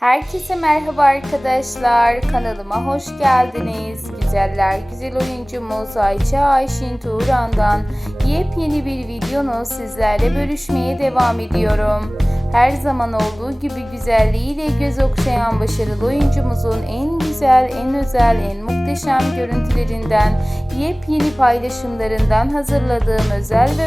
Herkese merhaba arkadaşlar. Kanalıma hoş geldiniz. Güzeller güzel oyuncumuz Ayça Ayşin Turan'dan yepyeni bir videonu sizlerle bölüşmeye devam ediyorum. Her zaman olduğu gibi güzelliğiyle göz okşayan başarılı oyuncumuzun en güzel, en özel, en muhteşem görüntülerinden, yepyeni paylaşımlarından hazırladığım özel ve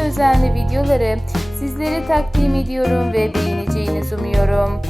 özenli videoları sizlere takdim ediyorum ve beğeneceğinizi umuyorum.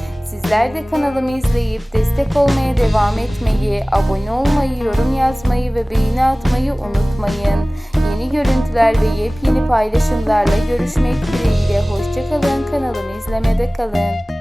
Sizler de kanalımı izleyip destek olmaya devam etmeyi, abone olmayı, yorum yazmayı ve beğeni atmayı unutmayın. Yeni görüntüler ve yepyeni paylaşımlarla görüşmek dileğiyle. Hoşçakalın kanalımı izlemede kalın.